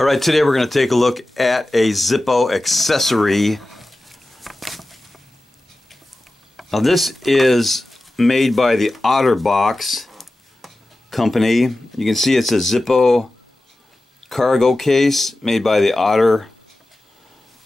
All right, today we're going to take a look at a Zippo accessory. Now this is made by the OtterBox company. You can see it's a Zippo cargo case made by the Otter,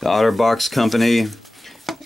the OtterBox company.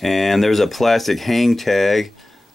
And there's a plastic hang tag.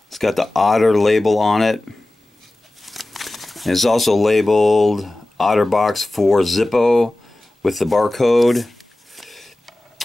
It's got the Otter label on it. And it's also labeled OtterBox for Zippo with the barcode.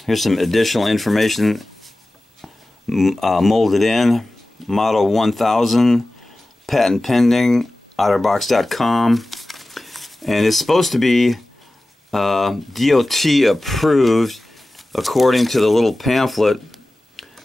Here's some additional information uh, molded in. Model 1000, patent pending, otterbox.com. And it's supposed to be uh, DOT approved according to the little pamphlet.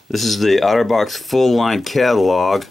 This is the OtterBox full line catalog.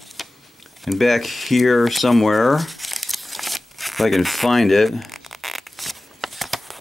And back here somewhere, if I can find it,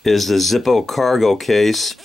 is the Zippo cargo case.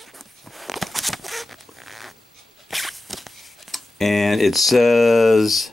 And it says,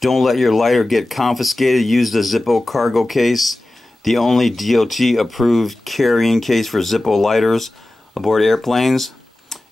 don't let your lighter get confiscated. Use the Zippo cargo case, the only DOT approved carrying case for Zippo lighters aboard airplanes.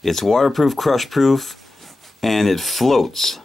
It's waterproof, crush proof, and it floats.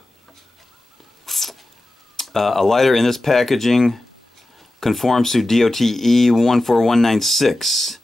Uh, a lighter in this packaging conforms to DOT E 14196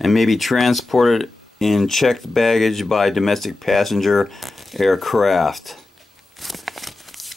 and may be transported in checked baggage by domestic passenger aircraft.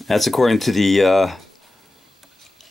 That's according to the uh,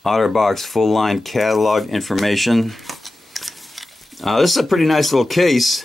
OtterBox full line catalog information. Uh, this is a pretty nice little case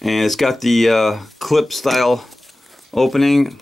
and it's got the uh, clip style opening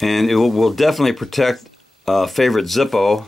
and it will, will definitely protect uh, favorite Zippo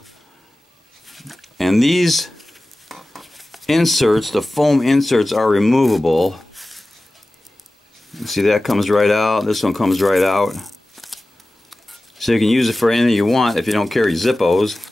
and these inserts, the foam inserts are removable. See that comes right out. This one comes right out. So you can use it for anything you want if you don't carry Zippos.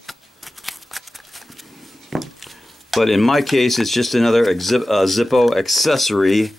But in my case, it's just another uh, Zippo accessory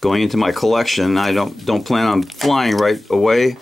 going into my collection. I don't don't plan on flying right away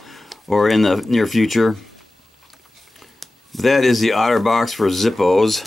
or in the near future. That is the OtterBox for Zippos.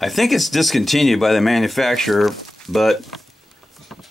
I think it's discontinued by the manufacturer, but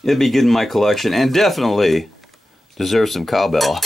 it'd be good in my collection and definitely deserves some cowbell.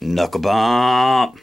Knuckle bump.